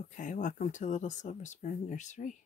Okay, welcome to Little Silver Spoon Nursery.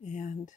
And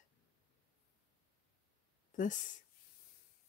this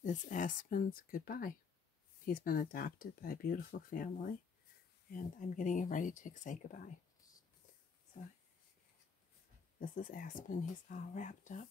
is Aspen's goodbye. He's been adopted by a beautiful family, and I'm getting him ready to say goodbye. So, this is Aspen. He's all wrapped up.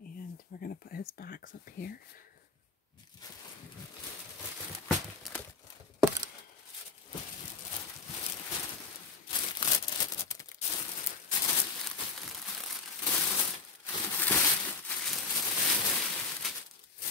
And we're going to put his box up here.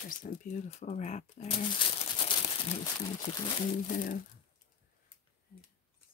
There's some beautiful wrap there. he's going to go into.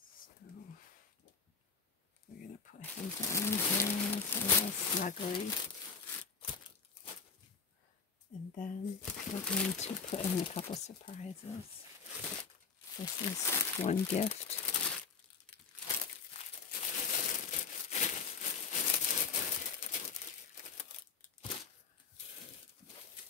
So we're going to put him down here so snuggly. And then we're going to put in a couple surprises. This is one gift.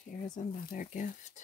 Here's another gift.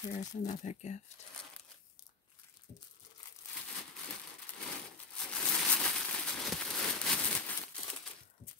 Here's another gift.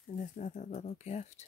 And there's another little gift.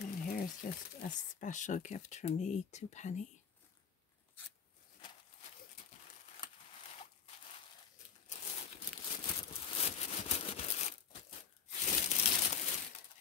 And here's just a special gift from me to Penny.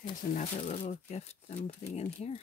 Here's another little gift I'm putting in here.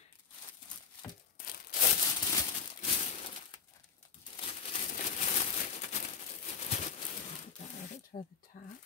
Put that the top.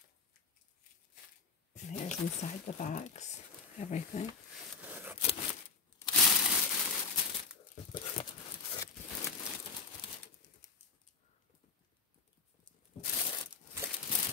And here's inside the box everything.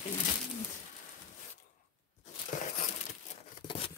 And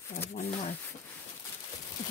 I have one more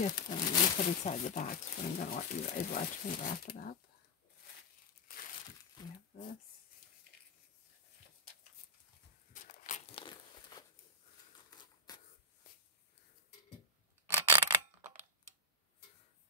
that I'm going to put inside the box, but I'm going to let you guys watch me wrap it up. We have this.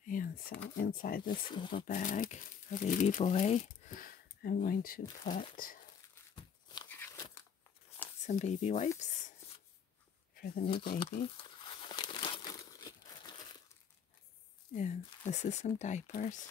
And so inside this little bag for baby boy, I'm going to put some baby wipes for the new baby. And this is some diapers.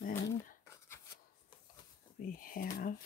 Then we have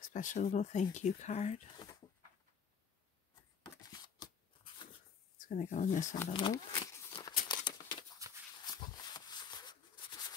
a special little thank you card. It's going to go in this envelope.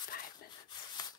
Five minutes.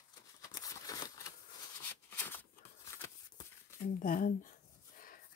And then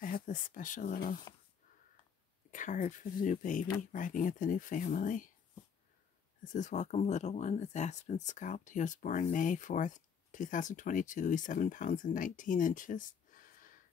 I have this special little card for the new baby, arriving at the new family. This is Welcome Little One. It's Aspen Sculpt. He was born May 4th, 2022. He's 7 pounds and 19 inches.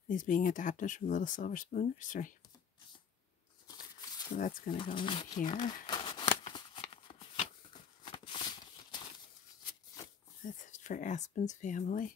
He's being adopted from Little Silver Spoon Nursery. So that's going to go in here. That's for Aspen's family.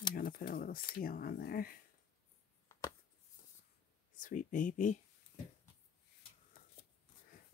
I'm going to put a little seal on there. Sweet baby.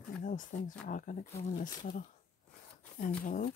And those things are all going to go in this little envelope.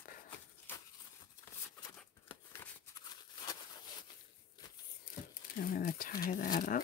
I'm going to tie that up.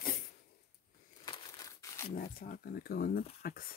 And that's all going to go in the box.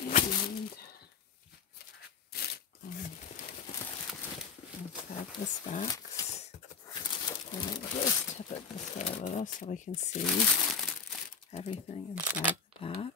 And um, have this box. And just tip it this a little so we can see everything inside the box.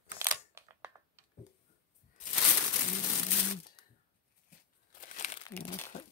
And to put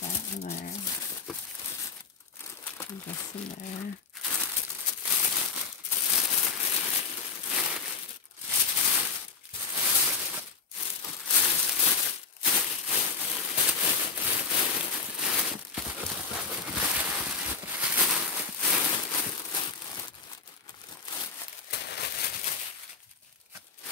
that in there. And this in there.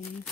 There.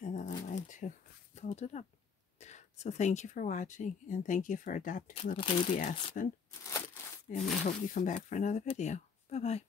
And then I'm going to fold it up. So thank you for watching and thank you for adopting little baby Aspen. And we hope you come back for another video. Bye-bye.